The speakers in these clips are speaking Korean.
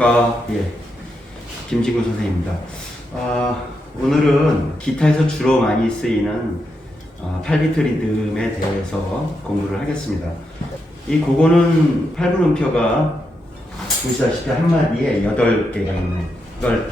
네, 안녕하십니까. 예, 김진구 선생입니다. 아, 오늘은 기타에서 주로 많이 쓰이는 아, 8비트 리듬에 대해서 공부를 하겠습니다. 이 곡어는 8분 음표가 보시다시피 한 마디에 8개가 있는 걸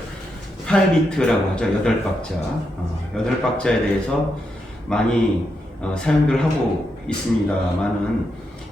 8비트라고 하죠. 8박자. 어, 8박자에 대해서 많이 어, 사용들 하고 있습니다만은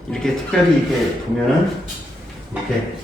이렇게 특별히 이렇게 보면은 이렇게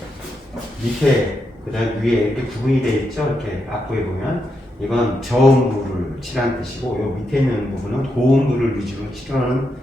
밑에 그다음 위에 이렇게 구분이 되어 있죠. 이렇게 악보에 보면 이건 저음부를 칠하는 뜻이고 요 밑에 있는 부분은 고음부를 위주로 칠하는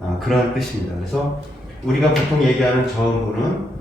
아, 그러한 뜻입니다. 그래서 우리가 보통 얘기하는 저음부는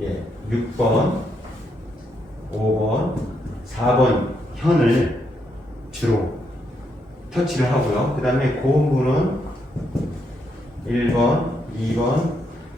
예, 6번, 5번, 4번 현을 주로 터치를 하고요. 그 다음에 고음부는 1번, 2번,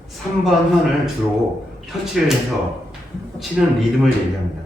3번 현을 주로 터치를 해서 치는 리듬을 얘기합니다.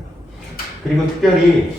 그리고 특별히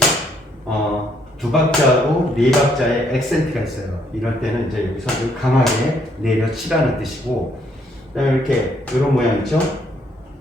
어, 두 박자하고 네 박자의 액센트가 있어요. 이럴 때는 이제 여기서 아주 강하게 내려치라는 뜻이고, 그다음에 이렇게 이런 모양 있죠?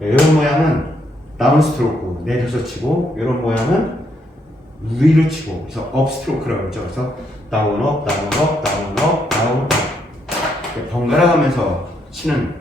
네, 이런 모양은 다운 스트로크 내려서 치고, 이런 모양은 위로 치고, 그래서 업 스트로크라고 그러죠. 그래서 다운 업, 다운 업, 다운 업, 다운 업. 번갈아 가면서 치는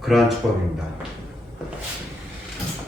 그러한 주법입니다.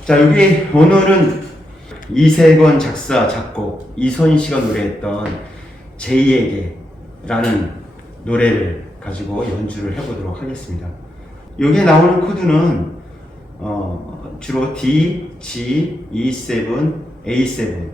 자, 여기 오늘은 이세권 작사, 작곡, 이선희 씨가 노래했던 제이에게라는 노래를 가지고 연주를 해보도록 하겠습니다. 여기에 나오는 코드는 어, 주로 D, G, E7, A7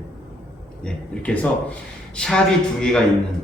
예, 이렇게 해서 샵이 두 개가 있는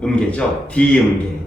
음계죠. D 음계.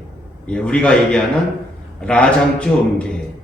예, 우리가 얘기하는 라장조 음계로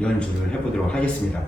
연주를 해보도록 하겠습니다.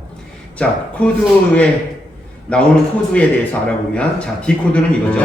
자, 코드에 나오는 코드에 대해서 알아보면 자, D 코드는 이거죠.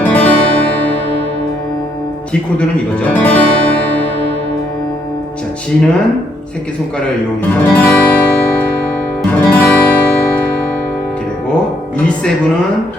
D 코드는 이거죠. 자, G는 새끼 손가락을 이용해서 이렇게 되고 E7은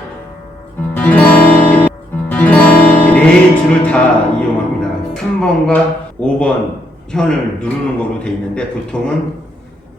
네 줄을 다 이용합니다. 3번과 5번 현을 누르는 거로 돼 있는데 보통은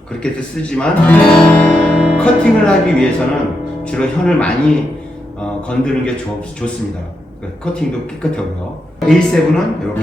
그렇게 해서 쓰지만 커팅을 하기 위해서는 주로 현을 많이 어, 건드는 게 좋, 좋습니다. 그러니까 커팅도 깨끗하고요. A7은 이렇게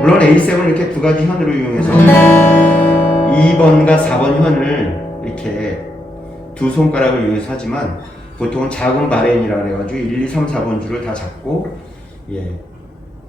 물론 A7은 이렇게 두 가지 현으로 이용해서 2번과 4번 현을 이렇게 두 손가락을 이용해서 하지만 보통은 작은 바렌이라 그래가지고 1, 2, 3, 4번 줄을 다 잡고 예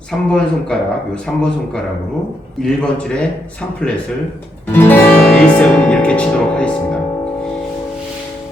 3번 손가락 요 3번 손가락으로 1번 줄에 3플랫을 A7 이렇게 치도록 하겠습니다.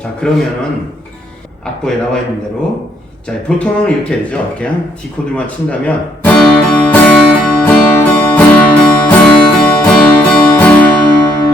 자 그러면은 악보에 나와 있는 대로 자 보통은 이렇게 되죠. 그냥 D 코드만 친다면.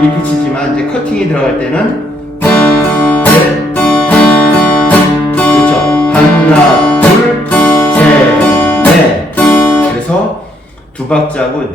이렇게 치지만 이제 커팅이 들어갈 때는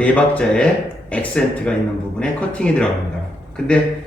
네 박자에 액센트가 있는 부분에 커팅이 들어갑니다. 근데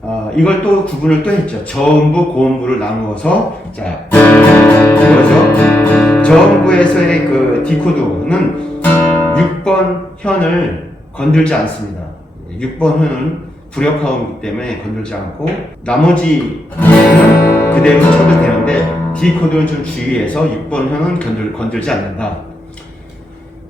어, 이걸 또 구분을 또 했죠. 저음부 고음부를 나누어서 자 이거죠 저음부에서의 그 디코드는 6번 현을 건들지 않습니다. 6번 현은 불협화음이기 때문에 건들지 않고 나머지 그대로 쳐도 되는데 D 코드는 좀 주의해서 6번 현은 건들, 건들지 않는다.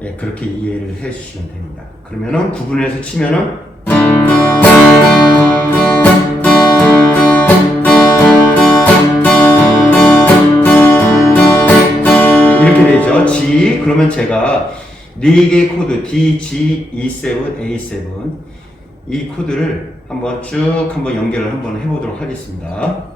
예, 그렇게 이해를 해 주시면 됩니다. 그러면은 구분해서 치면은 이렇게 되죠. G 그러면 제가 네 개의 코드 D, G, E7, A7 이 코드를 한번 쭉 한번 연결을 한번 해보도록 하겠습니다.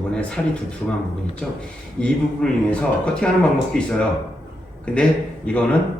부분에 살이 두툼한 부분 있죠? 이 부분을 이용해서 커팅하는 방법도 있어요. 근데 이거는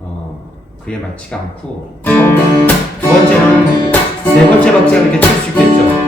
어, 그에 맞지가 않고 두 번째는 네 번째 박자 이렇게 칠 수 있겠죠.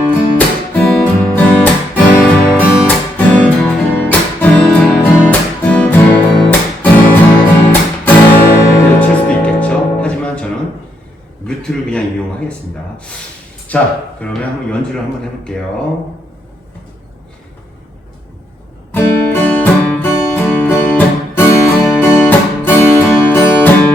뮤트를 그냥 이용하겠습니다. 자, 그러면 한번 연주를 한번 해볼게요.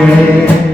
그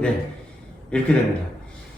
네 이렇게 됩니다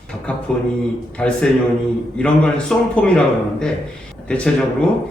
다카포니, 달세뇨니 이런 걸 송폼이라고 그러는데 대체적으로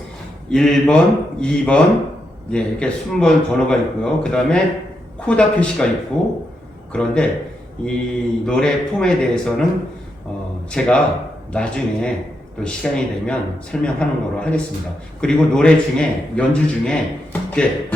1번, 2번 예, 이렇게 순번 번호가 있고요 그 다음에 코다 표시가 있고 그런데 이 노래 폼에 대해서는 어, 제가 나중에 또 시간이 되면 설명하는 거로 하겠습니다. 그리고 노래 중에 연주 중에 이렇게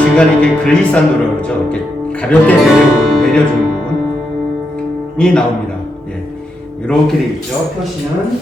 중간에 이렇게 글리산도라고 그러죠. 이렇게 가볍게 내려 내려주는 부분이 나옵니다. 예, 이렇게 되어 있죠. 표시는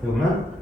그러면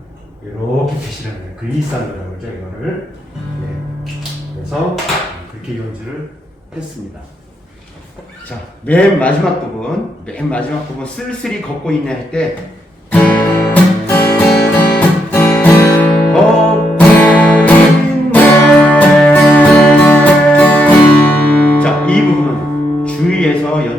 이렇게 표시를 해요. 글리산도라고 그러죠. 이거를 예, 그래서 그렇게 연주를 했습니다. 자, 맨 마지막 부분, 맨 마지막 부분 쓸쓸히 걷고 있네 할 때.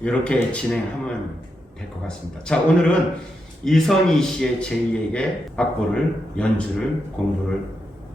이렇게 진행하면 될 것 같습니다. 자, 오늘은 이선희 씨의 제2에게 악보를 연주를 공부를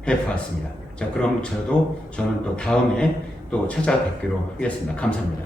해보았습니다. 자, 그럼 저도 저는 또 다음에 또 찾아뵙기로 하겠습니다. 감사합니다.